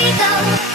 we go.